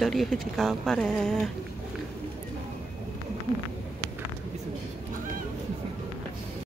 victoria che giocava a fare